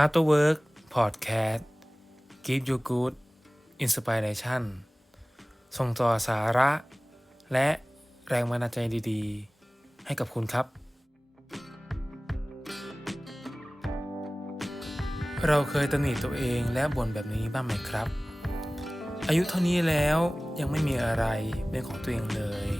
Afterwork Podcast Give you good inspiration ส่งต่อสาระ และแรงบันดาลใจดีๆ ให้กับคุณครับ เราเคยตำหนิตัวเองและบ่นแบบนี้บ้างไหมครับ อายุเท่านี้แล้วยังไม่มีอะไรเป็นของตัวเองเลย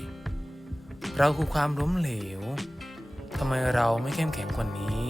เราคือความล้มเหลวทำไมเราไม่เข้มแข็งกว่านี้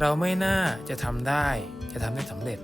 เราไม่น่าจะทำได้จะทำได้สำเร็จ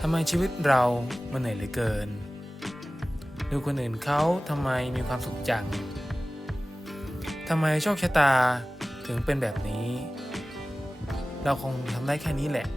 ทำไมชีวิตเรามันเหนื่อยเหลือเกิน ดูคนอื่นเขาทำไมมีความสุขจังทำไมโชคชะตาถึงเป็นแบบนี้ เราคงทำได้แค่นี้แหละ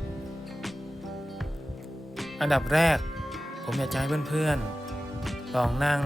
อันดับแรกผมอยากจะให้เพื่อนๆ ลองนั่ง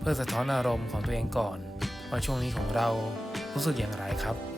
เพื่อสะท้อนอารมณ์ของตัวเองก่อน ว่าช่วงนี้ของเรารู้สึกอย่างไรครับ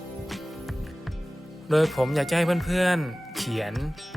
โดยผมอยากจะให้เพื่อนๆ เขียน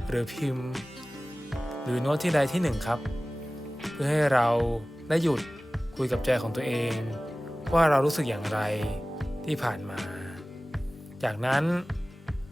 หรือพิมพ์ หรือโน้ตที่ใดที่หนึ่งครับ เพื่อให้เราได้หยุดคุยกับใจของตัวเอง ว่าเรารู้สึกอย่างไรที่ผ่านมา จากนั้น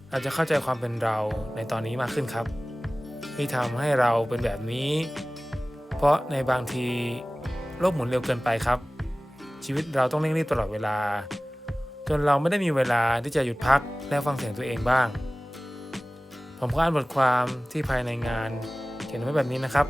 เราจะเข้าใจความเป็นเราในตอนนี้มากขึ้นครับที่ทำให้เราเป็นแบบนี้ เพราะในบางทีโลกหมุนเร็วเกินไปครับ ชีวิตเราต้องเร่งรีบตลอดเวลา จนเราไม่ได้มีเวลาที่จะหยุดพักและฟังเสียงตัวเองบ้าง ผมก็อ่านบทความที่ภายในงานเขียนไว้แบบนี้นะครับ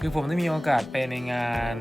คือผมได้มีโอกาสไปในงาน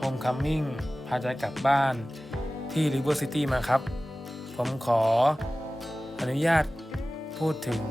Homecoming พาใจกลับบ้านที่ River City มาครับ ผมขออนุญาตพูดถึง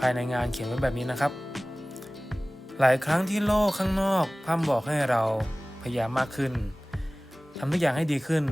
ภายในงานเขียนไว้แบบนี้นะครับ หลายครั้งที่โลกข้างนอกพร่ำบอกให้เราพยายามมากขึ้นทำทุกอย่างให้ดีขึ้น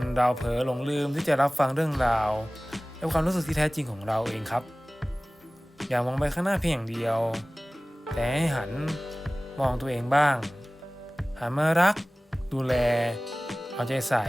นเราเผลอหลงลืมที่จะรับฟังเรื่องราว และความรู้สึกที่แท้จริงของเราเองครับ อย่ามองไปข้างหน้าเพียงอย่างเดียว แต่ให้หันมองตัวเองบ้างหันมารัก ดูแล เอาใจใส่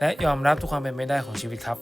และยอมรับทุกความเป็นไปได้ของชีวิตครับ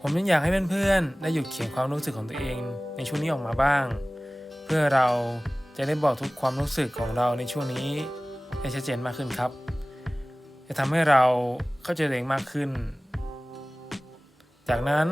ผมยังอยากให้เพื่อนๆได้หยุดเขียนความรู้สึกของตัวเอง ในช่วงนี้ออกมาบ้าง เพื่อเราจะได้บอกทุกความรู้สึกของเราในช่วงนี้ได้ชัดเจนมากขึ้นครับ จะทำให้เราเข้าใจตัวเองมากขึ้น จากนั้น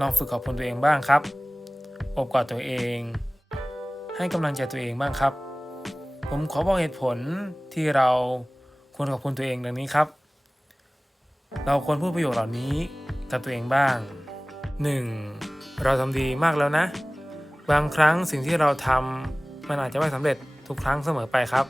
ลองฝึกขอบคุณตัวเองบ้างครับ อบกอดตัวเอง ให้กำลังใจตัวเองบ้างครับ ผมขอบอกเหตุผลที่เราควรขอบคุณตัวเองดังนี้ครับ เราควรพูดประโยคเหล่านี้กับตัวเองบ้าง 1. เราทำดีมากแล้วนะ บางครั้งสิ่งที่เราทำมันอาจจะไม่สำเร็จทุกครั้งเสมอไปครับ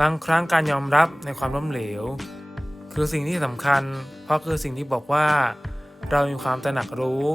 บางครั้งการยอมรับในความล้มเหลว คือสิ่งที่สำคัญ เพราะคือสิ่งที่บอกว่า เรามีความตระหนักรู้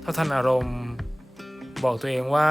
เท่าทันอารมณ์ บอกตัวเองว่า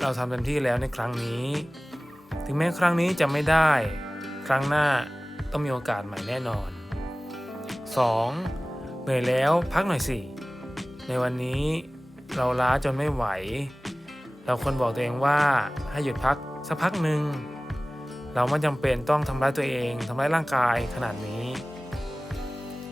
เราทำเต็มที่แล้วในครั้งนี้ ถึงแม้ครั้งนี้จะไม่ได้ ครั้งหน้าต้องมีโอกาสใหม่แน่นอน 2. เหนื่อยแล้วพักหน่อยสิ ในวันนี้เราล้าจนไม่ไหว เราควรบอกตัวเองว่าให้หยุดพักสักพักหนึ่งเราไม่จำเป็นต้องทำร้ายตัวเองทำร้ายร่างกายขนาดนี้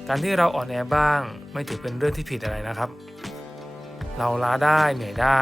การที่เราอ่อนแอบ้างไม่ถือเป็นเรื่องที่ผิดอะไรนะครับ เราล้าได้เหนื่อยได้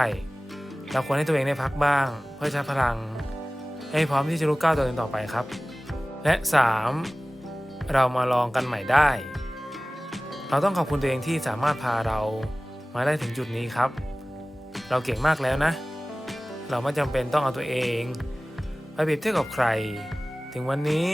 เราควรให้ตัวเองได้พักบ้าง เพื่อใช้พลัง ให้พร้อมที่จะลุกก้าวตัวเองต่อไปครับ และ 3. เรามาลองกันใหม่ได้ เราต้องขอบคุณตัวเองที่สามารถพาเรามาได้ถึงจุดนี้ครับ เราเก่งมากแล้วนะ เราไม่จำเป็นต้องเอาตัวเองไปเปรียบเทียบกับใคร ถึงวันนี้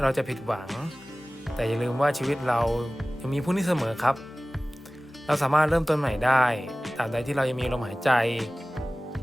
เราจะผิดหวัง แต่อย่าลืมว่าชีวิตเรายังมีพรุ่งนี้เสมอครับ เราสามารถเริ่มต้นใหม่ได้ตราบใดที่เรายังมีลมหายใจ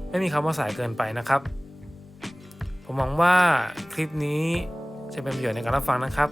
ไม่มีคำว่าสายเกินไปนะครับ ผมหวังว่าคลิปนี้จะเป็นประโยชน์ในการรับฟังนะครับ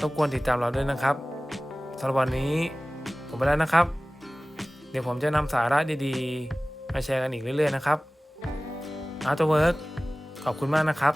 รบกวนติดตามเราด้วยนะครับสำหรับวันนี้ผมไปแล้วนะครับ เดี๋ยวผมจะนำสาระดีๆ มาแชร์กันอีกเรื่อยๆนะครับ Artwork ขอบคุณมากนะครับ